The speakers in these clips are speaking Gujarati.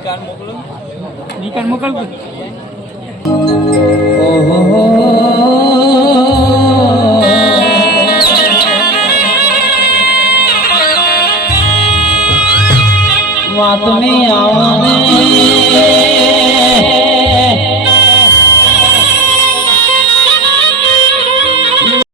નિકાલ મોકલો. નિકાલ મોકલતો વાત આવને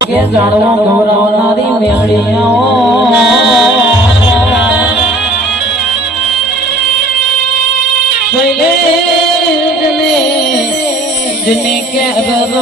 કે જાણવા ગૌરવનારી મેળીઓ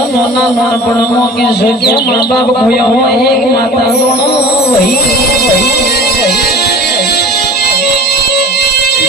અગરનો ના નાનપણમો કે સકે મા બાપ ખોયો હોય એક માતા ગુણો વહી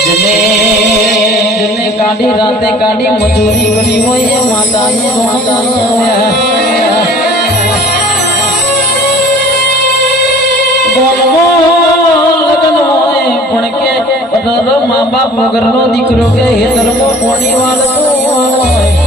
જને જને કાઢી રાતે કાઢી મજૂરી કરી હોય? એ માતાનું માતાનું પણ કે મા બાપ વગરનો દીકરો કે હેતરમો કોણી વાળતો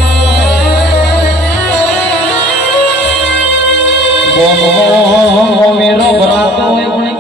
મેરો ભરાતો હોય પણ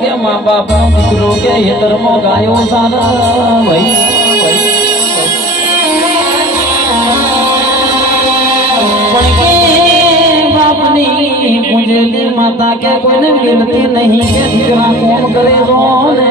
માતા કે કોઈને મિલતી નહીં કે દીકરા કોણ કરે છો ને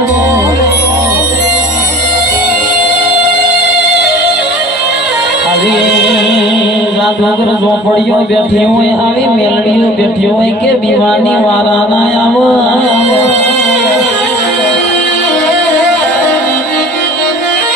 રાધવગર ઝોપડીઓ બેઠી હોય, આવી મેલડીઓ બેઠી હોય કે બીવાની વારા ના આવો.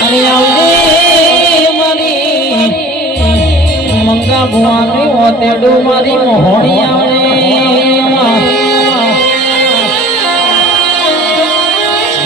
અને આવજે મારી મંગા ભુવાની ઓતેડું, મારી મોહણી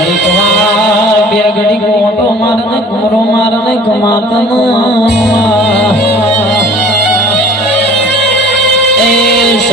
એકવાર બે ઘડી મોટો મારને કુમરો મારને કમાતન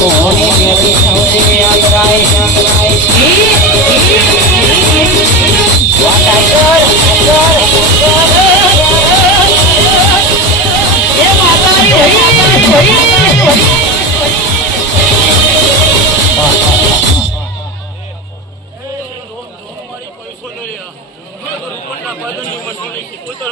મારી કોહણી મેળી આવજે આગાય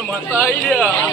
માતા આવી લ્યા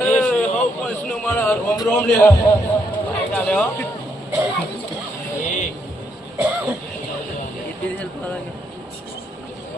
એ હવ પંચનો મારા રોમ રોમ લે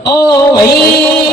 ઓ ભાઈ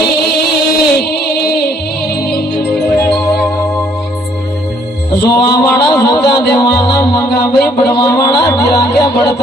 જોવા વાળા ભૂકા દેવાના મંગા ભાઈ પડવા વાળા પણ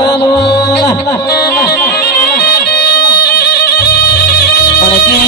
કે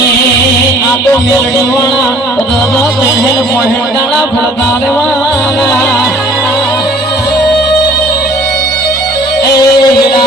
આ તો મેલડી વાળા દાદા પહેલ પહેલ ગાળા ફળતા દેવાના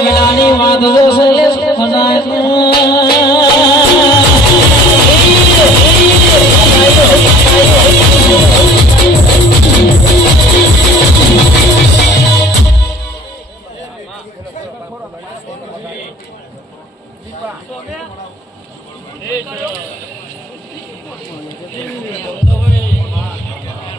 વેલાની વાત જોશે ખજાય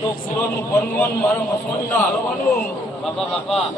તો ફુલોનું બનવાનું મારે મસવાની ના હાલવાનું. બાપા બાપા.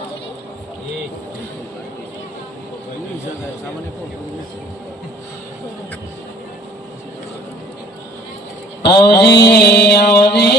આવજે આવજે.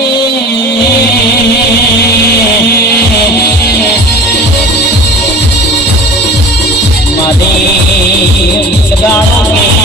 મારી ગાળો કે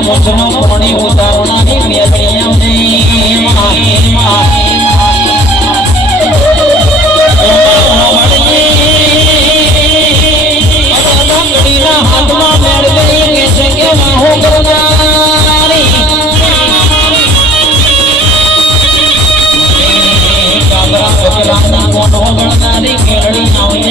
મુખનો કોણી ઉતારવાની મેળવી આવજે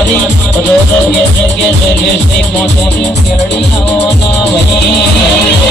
મારી રોજ કે છે કે સર્વિસની મોઢોની કેળડી આવના વહી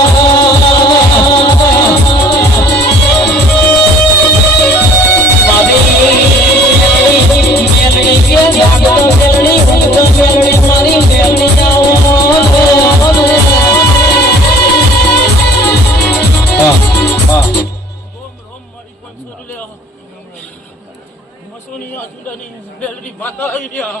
મસોની મેલડી માતા આવી રહ્યા.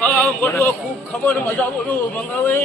હા બોલો ખૂબ ખબર મજા બોલો મંગાવે.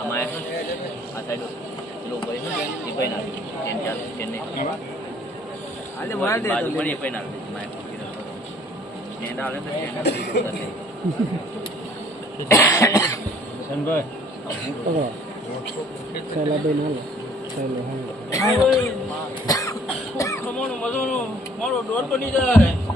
અમારે આ સાઈડ ભાઈ ચેન ભાઈ ના તો ખૂબ ખમણ મજાનો મારો ડોર બની જાય.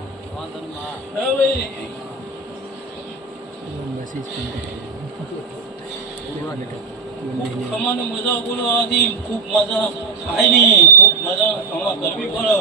ખમણ મજા બોલવાથી ખૂબ મજા થાયની, ખૂબ મજા કમા કરવી પડે.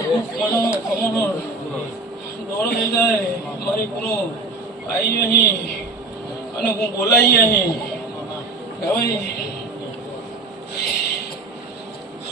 ખૂબ મજાનો કમાનો દોડ લઈ જાય કોનો આવી અહીં અને હું બોલાવી અહીં હવે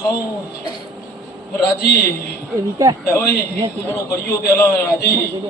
હાઉ રાજી. હવે થોડો કર્યો પેલા રાજી.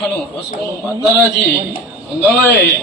હાનું પશુ માતા રાજી. ગવાય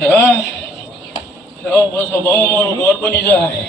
હા? હા બસ બહુ મારું ડોર બની જાય.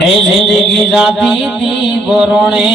એ જિંદગી જાતી બરોણે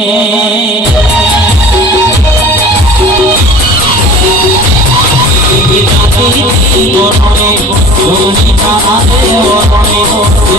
જિંદગી જાતી તી બરોણે ધોની તારે બરોણે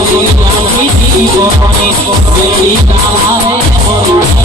જિંદગી જાતી તી બરોણે વેડી તારે બરોણે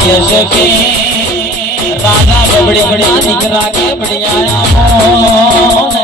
ગાય સકે રાજા બબડી બડી દીકરા કે બડિયા